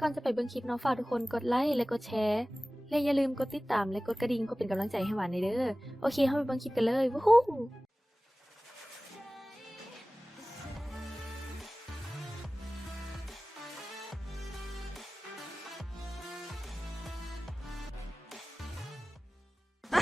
ก่อนจะไปเบิ่งคลิปเนาะฝากทุกคนกดไลค์และกดแชร์และอย่าลืมกดติดตามและกดกระดิ่งเพื่อเป็นกำลังใจให้หวานในเด้อโอเคเข้าไปเบิ่งคลิปกันเลยวู้ฮู้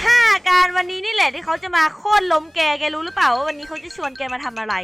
ห้าการวันนี้นี่แหละที่เขาจะมาโค่นล้มแกแกรู้หรือเปล่าว่าวันนี้เขาจะชวนแกมาทำอะไร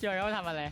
เจอเขาทำอะไร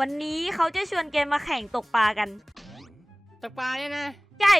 วันนี้เขาจะชวนแกมาแข่งตกปลากัน ตกปลาเนี่ยนะ ใช่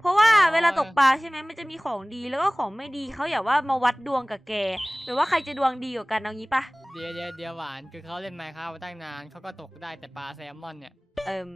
เพราะว่าอ๋อเวลาตกปลาใช่ไหมมันจะมีของดีแล้วก็ของไม่ดีเขาอยากว่ามาวัดดวงกับแกหรือว่าใครจะดวงดีกว่ากันเอางี้ปะเดี๋ยวเดี๋ยวเดี๋ยวหวานคือเขาเล่นไมค์ครับมาตั้งนานเขาก็ตกได้แต่ปลาแซลมอนเนี่ย เอิม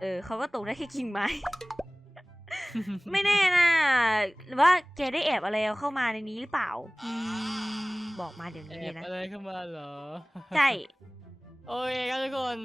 เออเขาก็ตกได้แค่กิ่งไม้ ไม่แน่นะหรือว่าแกได้แอบอะไรเข้ามาในนี้หรือเปล่า บอกมาเดี๋ยวแอนี้เลยบนะ อะไรเข้ามาเหรอ ใช่ โอเคครับทุกคน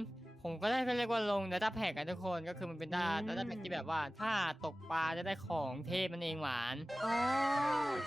ผมก็ได้เรียกว่าลง Data Pack กันทุกคนก็คือมันเป็น Data Data Pack ที่แบบว่าถ้าตกปลาจะได้ของเทพมันเองหวานอ๋อ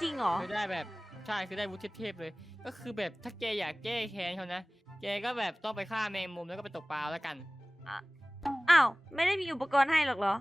จริงเหรอคือได้แบบใช่คือได้วุฒิเทพๆเลย ก็คือแบบถ้าแกอยากแก้แค้นเขานะแกก็แบบต้องไปฆ่าแมงมุมแล้วก็ไปตกปลาแล้วกันอ้าวไม่ได้มีอุปกรณ์ให้หรอกเหรอ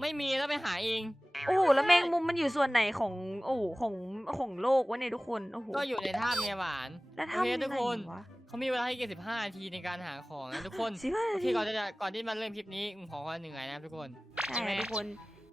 ไม่มีแล้วไปหาเอง โอ้โหแล้วแมงมุมมันอยู่ส่วนไหนของโอ้โหของของโลกวะเนี่ยทุกคนโอ้โหก็อยู่ในถ้ำเนี่ยหวานแล้วโอทำเคยังไงทุกคนวะ เขามีเวลาให้แค่15นาทีในการหาของนะทุกคนสิบห้าโอนาเคทีก่อนที่จะก่อนที่มาเริ่มคลิปนี้ผมขอความเหนื่อยนะครับทุกคน ใช่ใช่ไหมทุกคน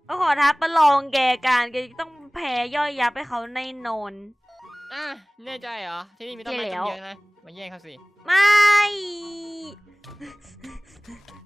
ก็ขอท้าประลองแกการแกต้องแพ้ย่อยยับให้เขาในนอน อะแน่ใจเหรอที่นี่มีต้นไม้ใช่ต้แล้วนเยอะนะมาแย่งเขาสิไม่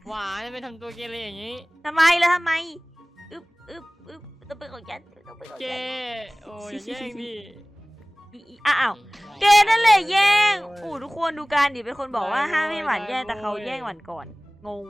หวานไม่ทำตัวเกเรอย่างนี้ทำไมแล้วทำไม อึ๊บอึ๊บอึ๊บต้องเป็นของฉันต้องเป็นของเกฉันโอ้ยอย่าแย่งดิอีอีอ้าวแกนั่นแหละแย่งโอ้ทุกคนดูการดิเป็นคนบอกว่าห้ามให้หวานแย่งแต่เขาแย่งหวานก่อน งง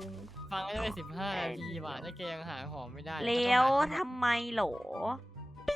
ฟังได้ไปสิบห้านาทีหวานถ้าแกยังหาของไม่ได้แล้วทำไมโหล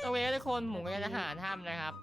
โอเคทุกคนผมก็จะหาถ้ำนะครับ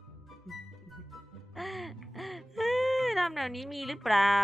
ถ้ำแถวนี้มีหรือเปล่า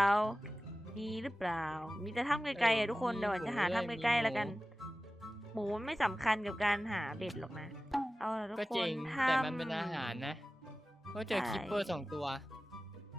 มีหรือเปล่า มีแต่ถ้ำไกลๆอะทุกคนเดี๋ยวหวานจะหาถ้ำใกล้ๆแล้วกัน หมูมันไม่สำคัญกับการหาเบ็ดหรอกนะ เอาละทุกก็คจรินงถ้ำแต่มันเป็นอาหารนะก็เจอใช่ คิปเปอร์สองตัว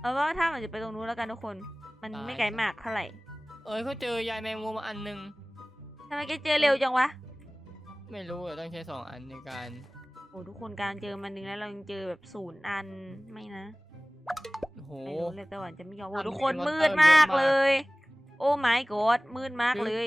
เอาว่าถ้ำอาจจะไปตรงนู้นแล้วกันทุกคน มันตายไม่ไกลมากเท่าไหร่เอ้ยเขาเจอยายแมงมุมอันหนึง ทำไมแกเจอเร็วจังวะ ไม่รู้อะต้องใช้สองอันในการโอ้ทุกคนการเจอมันหนึงแล้วเรายังเจอแบบศูนย์อันไม่นะโอ้โห ไม่รู้เลยแต่หวานจะไม่ยอมโอ้ทำทุกคนเป็นมืด monster มากเยอะมากเลย โอ้ my god มืดมากคือเลย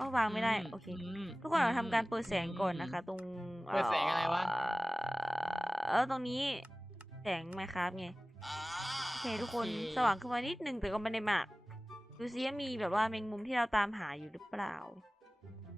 เอาวางไม่ได้มโอเคมทุกคนเราทำการเปิดแสงก่อนนะคะ ตรงเปิดแสงอะไรวะเออตรงนี้แสงไหมครับไงโอเคทุกคนสว่างขึ้นมานิดนึงแต่ก็ไม่ได้มาก ดูซิว่ามีแบบว่าแมงมุมที่เราตามหาอยู่หรือเปล่า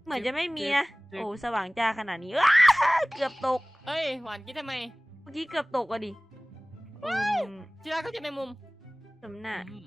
เหมือนจะไม่มีนะจึ๊กโอ้สว่างจ้าขนาดนี้อ้าเกือบตก เอ้ยหวานคิดทำไม เมื่อกี้เกือบตกอะดิอืมที่รักเขาจะแมงมุมสมน่ะอืม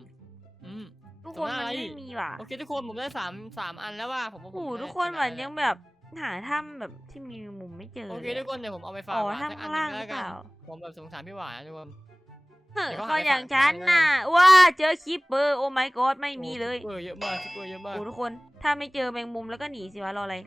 อืม ทุกคนสำมันหรับอะไรไม่มีว่ะโอเคทุกคนผมได้สามสามอันแล้วว่าผมว่าผมโอ้โหได้ทุกคนชะหวานแล้วยังแบบหาถ้ำแบบที่มีมุมไม่เจอโอเคเลยทุกคนเดี๋ยวผมเอาไปฝากอ๋อหวานสักถ้ำอัข้านงหนึล่างงหรือแล้วเปกันล่าผมแบบสงสารพี่หวานนะทุกคนเฮ้ยเดี๋ยวเขาคนอย่างหาฉันไปฝากน่ะว่าเจอคิปเปอร์โอ้ my god ไม่มีเลยเออเยอะมากคิปเปอร์เยอะมากโอ้ทุกคนถ้าไม่เจอแมงมุมแล้วก็หนีสิวะรออะไร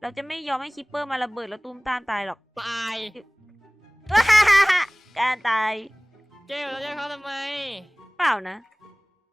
เราจะไม่ยอมให้คิปเปอร์มาระเบิดแล้วตุ้มตามตายหรอกตายการตายเกลเราจะเขาทำไม เปล่านะ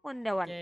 คนเดียววันเก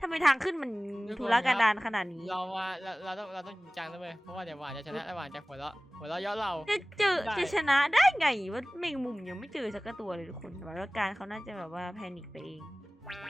ทำไมทางขึ้นมันทุกคนทุรกันดารขนาดนี้ เราว่าเราเราต้องเราต้องจริงจังแล้วเว้ยเพราะว่าเดี๋ยวหวานจะชนะแล้วหวานจะหัวเราะหัวเราะเยาะเรา จะเจอได้จะชนะได้ไงว่าแมงมุมยังไม่เจอสักตัวเลยทุกคนหมายว่าการเขาน่าจะแบบว่าแพนิคไปเอง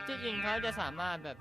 ที่จริงเขาจะสามารถแบบ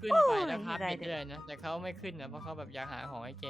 ขึ้นโอ้ไปยแล้วพับได้ไปเรื่อยนะแต่เขาไม่ขึ้นนะเพราะเขาแบบอยากหาของให้แก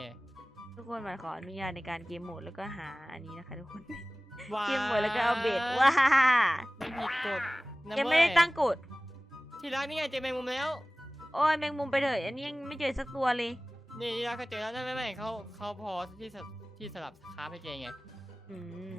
ทุกคนหมายขออนุญาตในการเกมโหมดแล้วก็หาอันนี้นะคะทุกคนหวานเกมโหมดแล้วก็เอาเบ็ดว้าไม่ผิดกฎนะยังไม่ได้เว้ยตั้งกฎ ที่รักนี่ไงเจอแมงมุมแล้ว โอ้ยแมงมุมไปเถอะอันนี้ยังไม่เจอสักตัวเลย นี่ที่รักเขาเจอแล้วนั่นไม่ไม่เขาเขาพอที่สที่สลับค้าไปแกไง อืม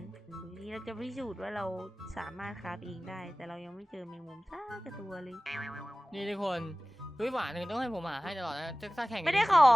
นี่เราจะพิสูจน์ว่าเราสามารถคราฟเองได้ แต่เรายังไม่เจอแมงมุมสักตัวเลย นี่ทุกคนคือหวานถึงต้องให้ผมหาให้ตลอดนะถ้าแข่งกันไม่ได้ขอ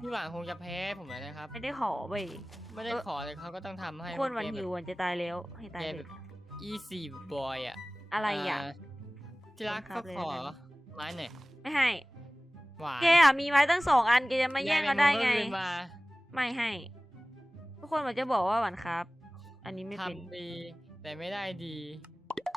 พี่หวานคงจะแพ้ผมเลยนะครับ ไม่ได้ขอเว้ยไม่ได้เออขอเลยเขาก็ต้องทำให้คนวันเกมหิววันจะตายแล้วให้ตายเกมเลแบยบ easy boy อะอะไรอะา ที่รักบังคัก็บเลยขอแล้วกันไม้หน่อยไม่ให้หวานแกอะมีไม้ตั้งสองอันแกจะมาแย่งกันได้ไงยายแมมุมก็ขึ้นมาไม่ให้ ทุกคนมันจะบอกว่าหวานครับ อันนี้ไม่เป็นทำดีแต่ไม่ได้ดี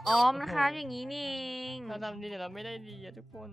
อ๋อมันครับอย่างนี้นี่เองเราทำดีแต่เราไม่ได้ดีอะทุกคน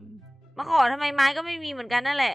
มาขอทำไมไม้ก็ไม่มีเหมือนกันนั่นแหละ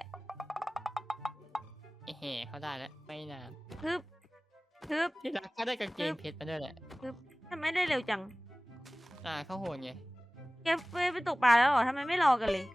แห่เขาได้แล้วไม่นานฮึบฮึบที่รักก็ได้กางเกงเพชรมาด้วยแหละทำไมได้เร็วจัง อ่าเขาโหดไง แกไปไปตกปลาแล้วเหรอทำไมไม่รอกันเลย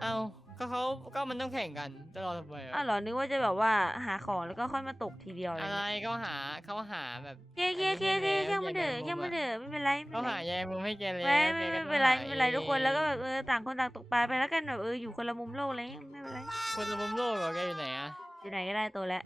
เอ้าก็เขาก็มันต้องแข่งกันจะรอทำไมอ้าวเหรอนึกว่าจะแบบว่าหาของแล้วก็ค่อยมาตกทีเดียวอะไรอะไรเงี้ยเขาหาเขาหาแบบเคเคเคเคช่างมันเถอะช่างมันเถอะไม่เป็นไรไม่เขาเป็นไร หาแยมุมให้แกเลยไม่ไม่แกไม่ก็เป็นไรหาไม่เป็นไรทุกคนแล้วก็เองแบบเออต่างคนต่างตกปลาไปแล้วกันแบบเอออยู่คนละมุมโลกอะไรเงี้ยไม่เป็นไรคนละมุมโลกเหรอแกอยู่ไหนอะอยู่ไหนก็ได้ตัวแล้ว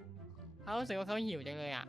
เขารู้สึกว่าเขาหิวจังเลยอะ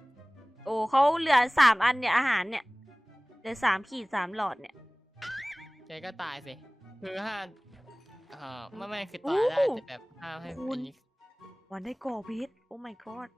โอ้เขาเหลือสามอันเนี่ยอาหารเนี่ยเหลือสามขีดสามหลอดเนี่ย แกก็ตายสิ คือห้าเอ่อไม่ไม่คือตายได้โอ้แต่แบบห้ามให้คุณอันนี้วันได้ก่อพิษโอ้ my god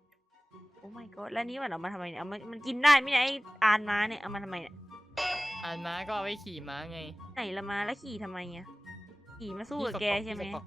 โอ้ my god แล้วนี่มันเอามาทำไมเนี่ยเอามามันกินได้ไหมเนี่ยไออานม้าเนี่ยเอามาทำไมเนี่ยอ่านม้าก็เอาไว้ขี่ม้าไงไหนละมาแล้วขี่ทำไมเนี่ยขี่มาสู้กับที่แกเาะใช่ไหมที่เกาะ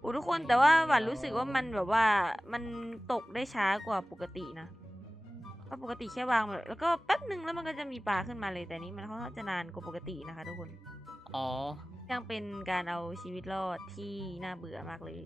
โอ้ทุกคนแต่ว่าหวานรู้สึกว่ามันแบบว่ามันตกได้ช้ากว่าปกตินะ เพราะปกติแค่วางแบบแล้วก็แป๊บหนึ่งแล้วมันก็จะมีปลาขึ้นมาเลยแต่นี้มันค่อนข้างจะนานกว่าปกตินะคะ ทุกคนอ๋อยังเป็นการเอาชีวิตรอดที่น่าเบื่อมากเลย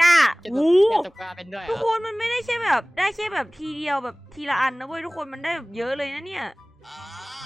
ย่าแกตกโอ้แกตกปลาเป็นด้วยเหรทุกอคนมันไม่ได้แค่แบบ ได้แค่แบบทีเดียวแบบทีละอันนะเว้ยทุกคนมันได้แบบเยอะเลยนะเนี่ย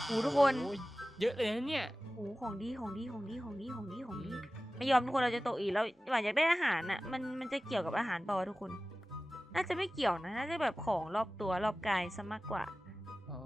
โอ้ทุกคน โอ้ยเยอะเลยนะเนี่ยโอ้ของดีของดีของดีของดีของดีของดีไม่ยอมทุกคนเราจะตกอีกแล้วหวานอยากได้อาหารน่ะมันมันจะเกี่ยวกับอาหารเปล่าวะทุกคน น่าจะไม่เกี่ยวนะ น่าจะแบบของรอบตัวรอบกายซะมากกว่า อ๋อ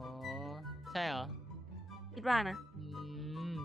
ใช่เหรอ คิดว่านะ อืม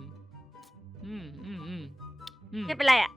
อืม อืม อืมอืมไม่เป็นไรอะ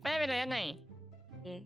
ไม่เป็นไรอันไหนเอ๊ะ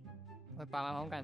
ไปปลามาพร้อมกัน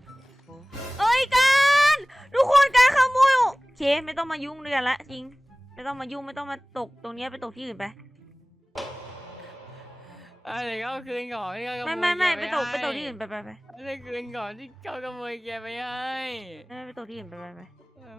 เอ้ยการทุกคนการขโมยโอเค ไม่ต้องมายุ่งเรือนละจริง ไม่ต้องมายุ่งไม่ต้องมาตกตรงเนี้ยไปตกที่อื่นไป อะไรก็เอาคืนก่อนที่เขาขโมไม่ยไม่ไม่แกไปตกไปให้ตกที่อื่นไปไปไปอะไรคืนก่อนที่เขาขโมยแกไปให้ไม่ไม่ไปตกที่อื่นไปไปไป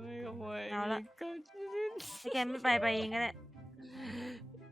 ไม่ขโมยเอาละ ก็ถ้าแกไม่ไปไปเองก็ได้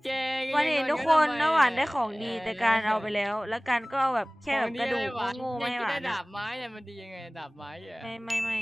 แกวันเห็นทุกคนนะหวานได้ของดีแต่การเอาไปแล้ว แล้วการก็เอาแบบแค่แบบกระดูกโง่ๆมาให้หวานได้ดาอะบไม้เนี่ยมันดียังไงดาบไม้อะไม่ไม่ไม่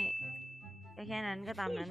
ก็แค่นั้นก็ตามนั้น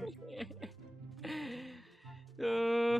เออ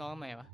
ร้องทำไมวะ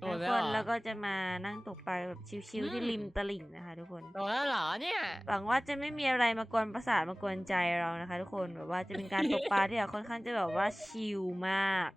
โตทุกแล้วคนเหรอแล้วก็จะมานั่งตกปลาแบบชิวๆที่อืมริมตลิ่งนะคะ ทุกคน โตแล้วเหรอเนี่ยหวังว่าจะไม่มีอะไรมากวนประสาทมากวนใจเรานะคะ ทุกคนแบบว่าจะเป็นการตกปลาที่แบบค่อนข้างจะแบบว่าชิลมาก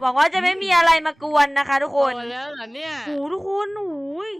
หวังว่าจะไม่มีอะไรมากวนนะคะ ทุกคนโตแล้วเหรอเนี่ยโอ้โหทุกคนโอ้ย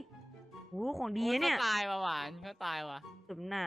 โอ้โหของดีนะเนี่ยขาตายว่ะหวานเขาตายว่ะสมน่ะ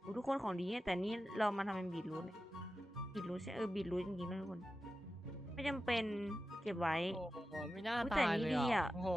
โอ้ทุกคนของดีเนี่ยแต่นี่เรามาทำเป็นบีทรูทเนี่ยบีทรูทใช่เออบีทรูทจริงๆนะทุกคน ไม่จำเป็นเก็บไว้โอ้โหไม่น่าอุ๊ยแต่ตายนี่เลยดีอะอะโอ้โห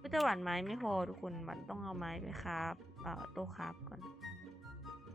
ก็แต่หวานไม้ไม่พอทุกคนหวานต้องเอาไม้ไปครับเอ่อโต๊ะครับก่อน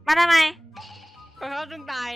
มาทำไมก็เขาต้องตาย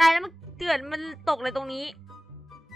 ตายแล้วมันเกิดมันตกเลยตรงนี้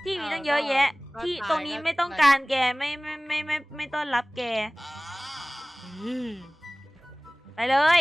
ที่มีอ้าวตั้งเยอะแยะก็ที่ตายตรงนี้ก็ไม่ต้องตายการแกไม่ไม่ไม่ไม่ไม่ไม่ต้อนรับแกอืมไปเลย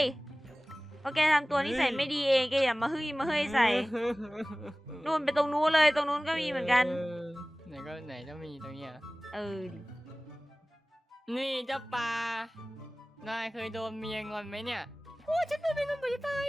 เพราะแกทำตัวนิสัยเฮ้ยไม่ดีเองแกอย่ามาฮึ่ยมาเฮ้ยใส่นู่นไปตรงนู้นเลยตรงนู้นก็มีเหมือนกัน ไหนก็ไหนก็มีตรงเนี้ยเออดินี่เจ้าปลานายเคยโดนเมียงอนไหมเนี่ยโอ้ฉันโดนเมียงอนบ่อยจะตาย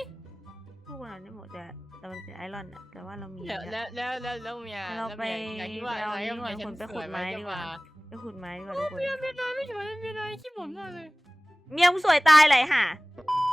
พวกเราได้หมดแต่แต่มันเป็นไอรอนอะแต่ว่าเรามีแล้วแล้วแล้วแล้วแล้วแล้วเมียเราไปแล้วมียคิดว่าไปเอาอะไรนี่ก็ก่อนเมียคนไปฉัขุดไม้สวยดีกว่าเจ้ปลไปขุดไม้ดีกว่าทุกคนเมียเมียนายไม่สวยเมียนายขี้บ่นมากเลยเมียมึงสวยตายเลยห่าห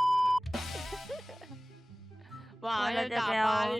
วานเราจะด่าไปปเอาลาดิ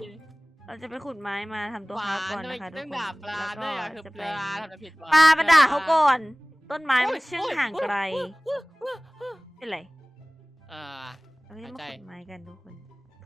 เราจะไปขุดไม้มาทำตัวหคราฟวานก่อนทำไมนะคะทุต้กองคนด่าปลาแล้วด้วยก็อะคือจะปไปลาทำอะไรผิดวะปลามาด่าเขาก่อน ต้นไม้โอ๊มัยนช่างโอ๊ยห่างไกลโอ๊ยโอ๊ยโอ๊ยเป็นไรอ่าเราจะมาเข้าใจขุดไม้กันทุกคน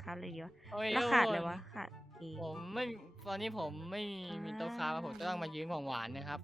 ครับเลยดีวะโอ้ยแล้วขาดเลยวะขาดเอผมไม่ตอนนี้ผมไม่มีมีโต๊ะค้ามาผมก็ต้องมายืมของหวานนะครับ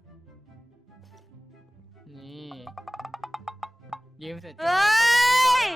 นี่ยืมเสร็จเอ้ย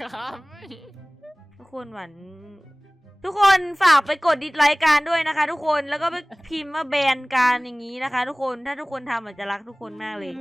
ครับทุกคนหวัน ทุกคนฝากไปกดดิสไลค์การด้วยนะคะ ทุกคนแล้วก็ไปพิมพ์ว่าแบนการอย่างนี้นะคะ ทุกคนถ้าทุกคนทำอาจจะรักทุกคนมากเลย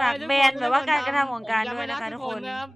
ฝากแบนแบบว่าการกระทำของการด้วยนะคะทุกคนรับ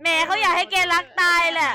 แหมเขาอยากให้แกรักตายแหละ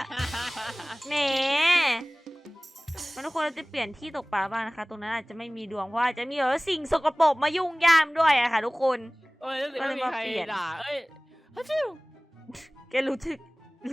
แหมมันทุกคนเราจะเปลี่ยนที่ตกปลาบ้างนะคะ ตรงนั้นอาจจะไม่มีดวงเพราะอาจจะมีแบบว่าสิ่งสกปรกมายุ่งย่ามด้วยอะค่ะ ทุกคนเอ้ยรู้สึกก็ว่าเลยมีมาใครเปลี่ยนด่าเอ้ยฮัชิวแกรู้สึก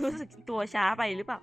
รู้สึกตัวช้าไปหรือเปล่า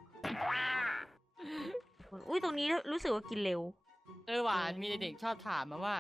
อุ้ยตรงนี้รู้สึกว่ากินเร็ว เออหวานมีเด็กๆชอบถามมาว่า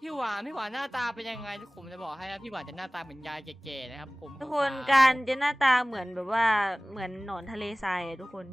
พี่หวานพี่หวานหน้าตาเป็นยังไงทุกคนจะบอกให้นะพี่หวานจะหน้าตาเหมือนยายแก่ๆนะครับ ผมทุกคนขวๆการจะหน้าตาเหมือนแบบว่าเหมือนหนอนทะเลทรายอะทุกคน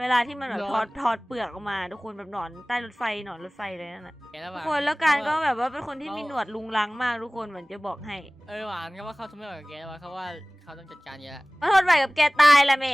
เวลาที่มันแบบหรอถอดถอดเปลือกออกมา ทุกคนแบบหนอนใต้รถไฟหนอนรถไฟเลยนั่นแหละแก่แล้วทุหกวานคนแล้วการก็เขาแบบว่าเป็นคนที่เขามีมีหนวดลุงลังมากทุกคนเหมือนจะบอกให้เออหวานก็ว่าเขาทำไม่ไหวกับแกแล้วเขาว่าเขาต้องจัดการแกแล้วมาทนไหวกับแกตายละแหม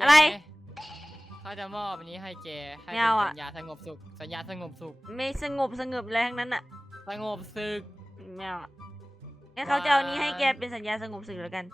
อะไร เขาจะมอบอันนี้ให้แกให้ไม่เป็นเอาอะ สัญญาสงบสุข สัญญาสงบสุข ไม่สงบสงบอะไรทั้งนั้นอะสงบศึก ไม่เอาอะงั้นเขาจะเอานี้ให้แกเป็นสัญญาสงบศึกแล้วกัน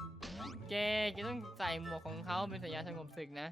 แกแกต้องใส่หมวกของเขาเป็นสัญญาสงบศึกนะ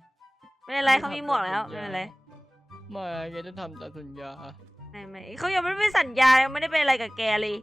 ไม่เป็นไรเขามีหมวกแล้วไม่เป็นไรไม่แกต้องทำตามสัญญา ไม่ไม่เขายังไม่ได้เป็นสัญญายังไม่ได้เป็นอะไรกับแกเลย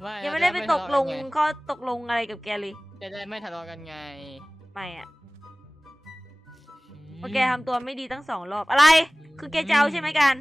ไม่ยังไม่ได้ไปตกลงจะด้ข้อตกลงอะไรกับแกเลย จะได้ไม่ทะเลาะกันไง ไม่อะเพ ราะแกทำตัวไม่ดีตั้งสองรอบอะไร คือแกจะเอาใช่ไหมกัน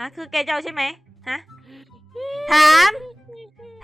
ฮะคือแกจะเอาใช่ไหมฮะถาม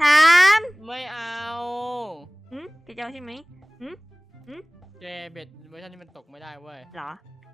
ถามไม่เอาหืมแกจะเอาใช่ไหมแกเบ็ดเวอร์ชันนี้มันตกไม่ได้เว้ยเหรอ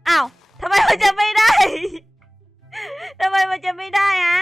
อ้าวทำไมมันจะไม่ได้ ทำไมมันจะไม่ได้ฮะ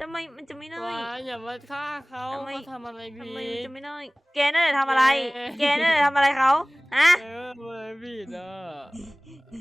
ทำไมมันจะไม่ได้ว้าอย่ามาฆ่าเขาทำไม เขาทำอะไรทำผิไมมันด จะไม่ได้ แกนั่นแหละทำอะไรเย้แกนั่นแหละทำอะไรเขาฮะ เออไม่ผิดอะ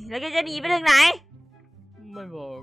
แล้วแกจะหนีไปถึงไหน ไม่บอก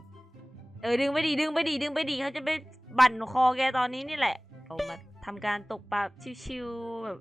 เออดึงไปดีดึงไปดีดึงไปดีเขาจะไปบั่นคอแกตอนนี้นี่แหละเอามาทำการตกปลาชิวๆแบบ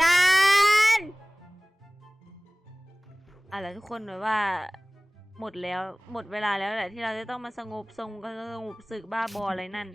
การอะไรทุกคนแบบว่า หมดแล้วหมดเวลาแล้วแหละที่เราจะต้องมาสงบทรงกันสงบศึกบ้าบออะไรนั่น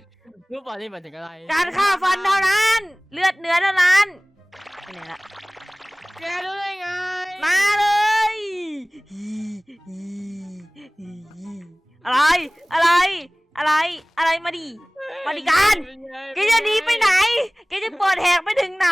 รู้ป่ะนี่หมายถึงอะไรการฆ่าฟันเท่านั้น เลือดเนื้อเท่านั้นไปไหนละแกรู้ได้ไงมาเลยอะไรอะไรอะไรอะไรมาดิมาดิการเป็นไงแกจะหนีไปไหนแกจะเปิดแหกไปถึงไหน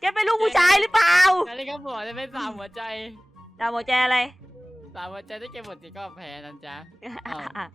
แกเป็นลูกผู้ชายหรือเปล่าการที่เขาบอกจะไม่สามหัวใจดาวโมแจอะไร สามหัวใจถ้าแกหมดสิก็แพ้นะจ๊ะอ้าว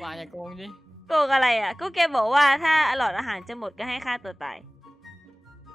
หวานอย่าโกงดิโกงอะไรอะ ก็แกบอกว่าถ้าหลอดอาหารจะหมดก็ให้ฆ่าตัวตาย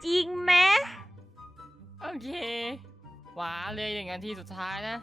จริงไหมโอเคหวานเลยอย่างนาทีสุดท้ายนะ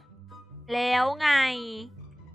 แล้วไง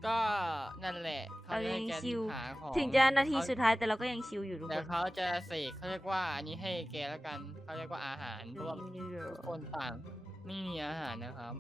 ก็นั่นแหละ เขาจะให้แกเรายังชิวหาของถึงจะนาทีเขสุดท้ายแต่เราก็ยังชิลอยู่ทุกแต่คนเขาจะเสกเขาเรียกว่าอันนี้ให้แกแล้วกันเขาเรียกว่าอาหารเพราะว่าทุกคนต่างไม่มีอาหารนะครับ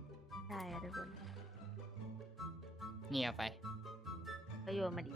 ใช่อะทุกคนเนี่ยเอาไปก็โยนมาดิ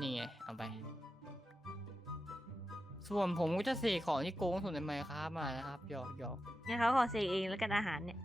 นี่ไงเอาไป ส่วนผมก็จะเสกของที่โกงสุดในไมค์ครับมานะครับหยอกหยอกงั้นเขาขอเสกเองแล้วกันอาหารเนี่ย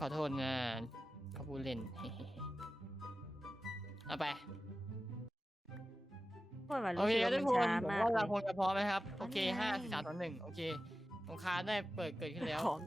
ขอโทษนะเขาพูดเล่น เอาไปพวกมันโอรู้เคสึกทุว่ากมันคนช้าผมมากว่าเลเราย คงจะพร้อมไหมครับ โอเคพร้อมห้าแล้วสี่สามสองหนึ่งโอเคสงครามได้เปิดเกิดขึ้นแล้วพร้อม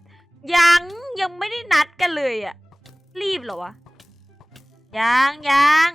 ยังยังไม่ได้นัดกันเลยอะ รีบเหรอวะยังยัง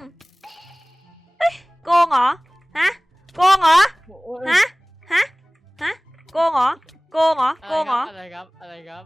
เฮ้ยโกงเหรอฮะโกงเหรอฮะฮะฮะโกงเหรอโกงเหรอโกงเหรออะไรครับอะไรครับ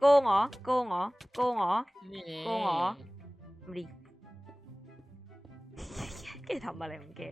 โกงเหรอโกงเหรอโกงเหรอนี่โกงเหรอมาดิแกทำอะไรของแก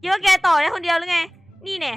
คิดว่าแกต่อได้คนเดียวหรือไง นี่แน่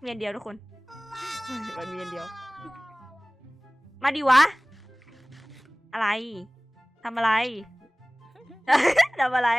เมียนเดียวทุกคนมันเมียนเดียว มาดิวะ อะไรทำอะไรทำอะไร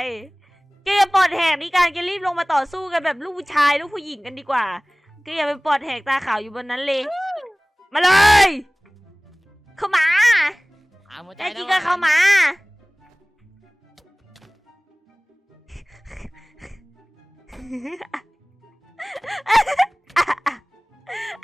แกอย่าปลอดแหกนี่การแกรีบลงมาต่อสู้กันแบบลูกผู้ชายลูกผู้หญิงกันดีกว่าแกอย่าไปปลอดแหกตาขาวอยู่บนนั้นเลย มาเลย เข้ามาถามหัวใจแน่จริงแล้ก็วเข้ามา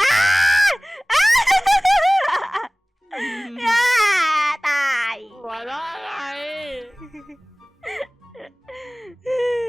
อ่าตาย หัวเราะอะไร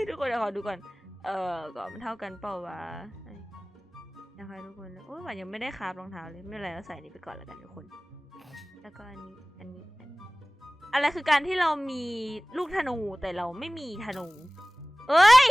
ทุกคนเดี๋ยวขอดูก่อน เออก่อนมันเท่ากันเปล่าวะนะคะทุกคนโอ้ยหวานยังไม่ได้คราบรองเท้าเลย ไม่เป็นไรเราใส่นี้ไปก่อนแล้วกันทุกคน แล้วก็อันนี้อันนี้ อันนี้ อะไรคือการที่เรามีลูกธนูแต่เราไม่มีธนู เอ้ย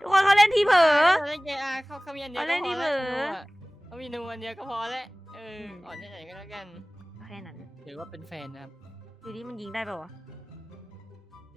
ทุกคนเขาเล่นทีเผลอเขาเล่นเกอาเขาเขามีอันเดียวเอาก็เล่นพดีอเผลแล้วอเขามีหนูอันเดียวก็พอแล้ว เอออมอ่อนแค่ไหนก็แล้วกัน แค่นั้น ถือว่าเป็นแฟนนะครับ ดูดิมันยิงได้ป่าวะ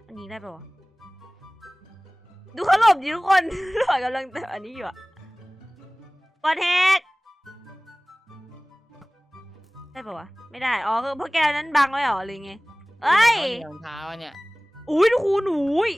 มันยิงได้ป่าวะ ดูเขาหลบดิทุกคนหลบกำลังแต่อันนี้อยู่อะปอดแฮกได้ป่าวะ ไม่ได้ อ๋อคือเพราะแกนั้นบังไว้เหรอหรือไงเอ้ยรองเท้าเนี่ยอุ้ยทุกคนหนูย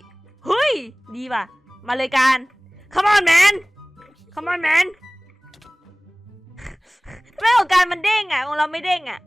เฮ้ย ดีว่ะ มาเลยการ come on man come on man ไม่ของการมันเด้งอะของเราไม่เด้งอะ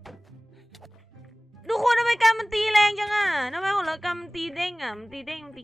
ทุกคนทำไมการมันตีแรงจังอะทำไมของเราการมันตีเด้งอะ มันตีเด้งมันตี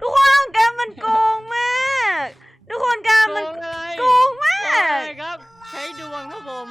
ทุกคนของการมันโกงมาก ทุกคนการมันโกงอะไรโกงมาก โกงอะไรครับ ใช้ดวงครับผม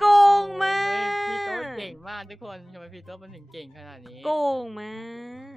โกงมาโอ้ยพี่โต๊ะกเก่งมากทุกคนทำไมพี่โต๊ะมันถึงเก่งขนาดนี้โกงมา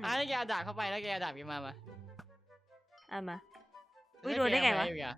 อะกแล้วแกเอาดาบเข้าไปแล้วแกเอาดาบแกมามาเอามา อุ๊ยโดนได้ไงวะแกเอาอยู่อ่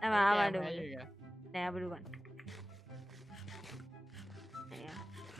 เอามาเอามาแกดูให้อยู่อะไหนเอาไปดูก่อนไหน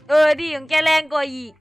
เออดีของแกแรงกว่าอีก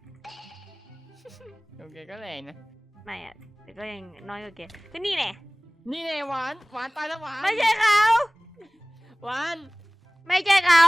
โอเคก็แรงนะ ไม่อะแต่ก็ยังน้อยกว่าแกก็นี่แน่นี่ไงหวาน หวานตายแล้วหวาน ไม่ใช่เขา หวาน ไม่ใช่เขา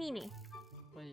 นี่นี่อุ้ย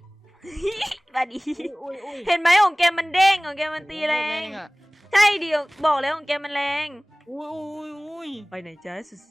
บัดดีอุ้ยอุ้ยเห็นไหมของแกมันเด้งของแกมันตีแรงอะใช่เดียวบอกแล้วของแกมันแรง อุ้ยอุ้ยอุ้ยไปไหนจ้าสุด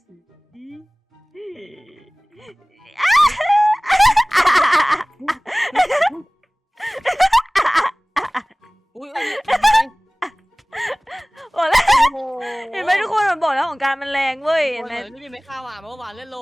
ห็นไหมโอ้ยนี่ไม่ข้าวหวานเมื่อวานเล่นโล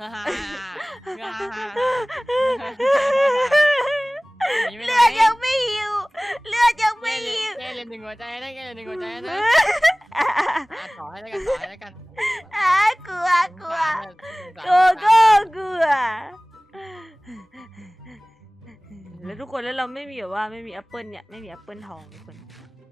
ฮ่าฮ่าฮ่าฮ่าฮ่าหนีไปไหนเลือดยังไม่หิวเลือดยังไม่หิวแกเล่นหนึ่งหัวใจนะแกเล่นหนึ่งหัวใจนะอะต่อให้แล้วกันต่อให้แล้วกันอะกลัวกลัวสงสารกลัวก็กลัวแล้วทุกคนแล้วเราไม่มีแบบว่าไม่มีแอปเปิลเนี่ยไม่มีแอปเปิลทองทุกคน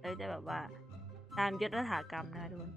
เราจะแบบว่าตามยศถากรรมนะคะทุกคน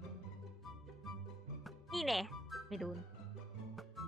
นี่แน่ไม่โดน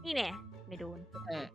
นี่แน่ไม่โดนเออ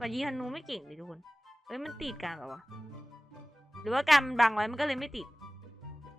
วันยีฮันนูไม่เก่งเลยทุกคนเอ้ยมันติดการแบบวะหรือว่าการมันบังไว้มันก็เลยไม่ติด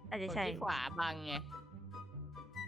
อาจจะใช่คนที่ขวาบังไง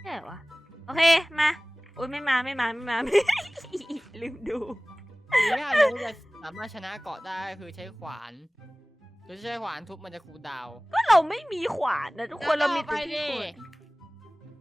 ใช่เหรอวะโอเคมาโอ้ยไม่มาไม่มาไม่มาไม่ลืมดูทีนี้เราจะสามารถชนะเกาะได้คือใช้ขวานหรือใช้ขวานทุบมันจะคูลดาวน์ก็เราไม่มีขวานนะทุกคนเรามีไปแต่ที่ดิขวาน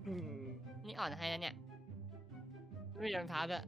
อืมนี่อ่อนให้นะเนี่ย ไม่มีรองเท้าด้วย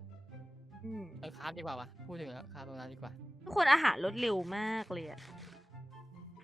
อืมเออคราฟดีกว่าวะพูดถึงแล้วคราฟตรงนั้นดีกว่า ทุกคนอาหารลดเร็วมากเลยอะ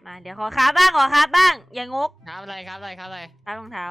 มาเดี๋ยวขอค้าบ้างขอค้าบ้าง อย่างงกคราฟอะไรคราฟอะไรคราฟอะไรค้ารองเท้า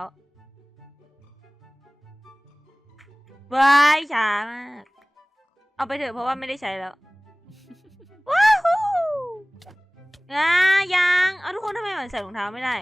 ว้ายช้ามาก เอาไปเถอะเพราะว่าไม่ได้ใช้แล้ว ว้าวฮู้อ่ายังเอาทุกคนทำไมหวานใส่รองเท้าไม่ได้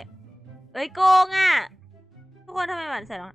เอ้ยโกงอะ ทุกคนทำไมหวานใส่รอง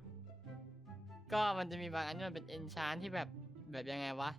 ก็มันจะมีบางอันที่มันเป็นเอนชานที่แบบแบบยังไงวะ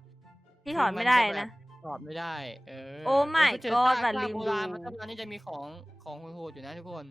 ที่ถอดไม่ได้นะถอดไม่ได้ เออ โอ้ my เเจอ god ซากบัตรซากลืมโบราณดูมันก็ตอนนี้จะมีของของโหดๆอยู่นะทุกคน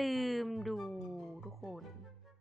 ลืมดูทุกคน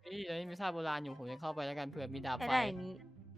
นี่ตอนนี้มีซากโบราณอยู่ผมจะเข้าไปแล้วกันเผื่อมีดาบใช้ไฟได้อันนี้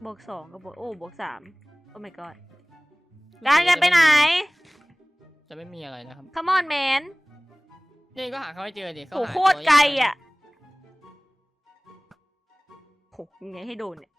บวกสองกับบวกโอ้บวกสามโอ้ my god การกันไปไหน จะไม่มีอะไรนะครับ come on man นี่ก็หาเขาไม่เจอดิเขาโหหาโคตรตัวไกลยากอะ โหยังไงให้โดนเนี่ย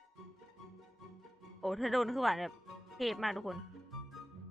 โอ้ถ้าโดนคือหวานแบบเทพมากทุกคน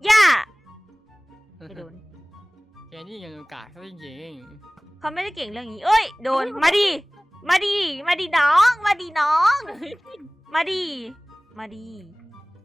ย่าไม่โดนแกนี่ยังโอกาสเขาจริงเขาไม่ได้เก่งเรื่องนี้ เอ้ย โดน มาดิ มาดิ มาดิน้อง มาดิน้อง มาดิ มาดิ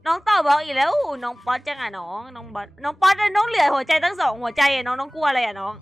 น้องต่อบล็อกอีกแล้ว น้องป๊อตจังอะน้อง น้องบอสน้องป๊อตอะน้องเหลือหัวใจตั้งสองหัวใจอะน้องน้องกลัวอะไรอะน้อง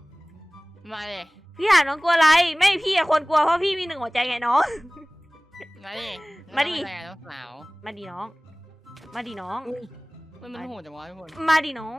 ๆมาเลยพี่ถามน้องกลัวอะไร ไม่พี่อะคนกลัวเพราะพี่มีหนึ่งหัวใจไงน้อง มาดิมาดิ แล้วทำไน้องสาวมาดิน้อง มาดิน้อง มันมันโหดจังวะทุกคน มาดิน้อง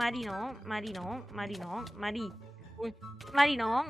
มาดิน้อง มาดิน้อง มาดิน้อง มาดิอุ๊ย มาดิน้อง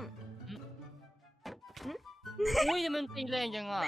อุ้ยมันตีแรงจังอะ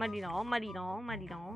มาดิน้อง มาดิน้อง มาดิน้อง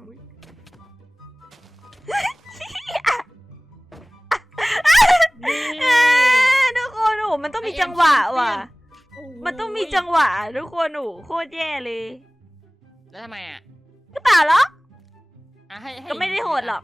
นี่อ่าทุกคนโอ้โหมันต้องมีจังหวะว่ะ มันต้องมีจังหวะทุกคนโอ้โหโคตรแย่เลย แล้วทำไมอะก็เปล่าหรอกอะให้ให้ก็ไม่ได้โหดหรอก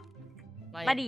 มาดิ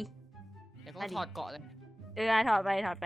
เดี๋ยวก็มาดิ ถอดเกาะเลยเออถอดไปถอดไป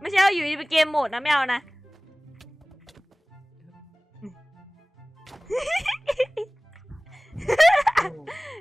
ไม่ใช่ว่าอยู่ดีไปเกมโหมดนะไม่เอานะ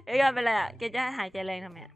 เอ้ยเป็นไรอะแกจะหายใจแรงทำไมอะ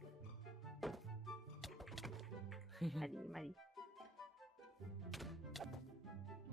มาดิ มาดิ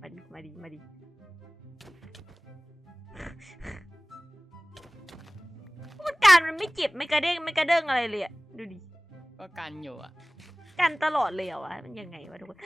มาดิ มาดิ มาดิ มันการมันไม่เจ็บไม่กระเด้งไม่กระเด้งอะไรเลยอะดูดิก็กันอยู่อะกันตลอดเลยอวะมันยังไงวะทุกคน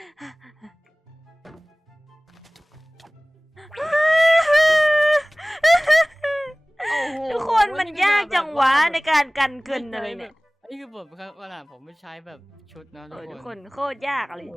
ทุกคนมันยากจังวะในการกันเกินอะไรเนี่ยนี่คือผมครับขนาดผมไม่ใช้แบบชุดนะทุกคนโคตรยากเลย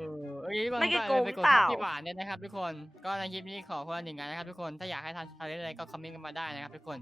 ไม่ได้โกงเปล่าที่หวานเนี่ยนะครับทุกคนก็ในคลิปนี้ขอคนหนึ่งกันนะครับทุกคนถ้าอยากให้ทำอะไรก็คอมเมนต์กันมาได้นะครับทุกคน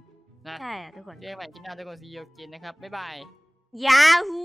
นะใช่อะทุกคนเจอกันใหม่คลิหน้าทุกคนซีโอเกนนะครับบ๊ายบาย ยาฮู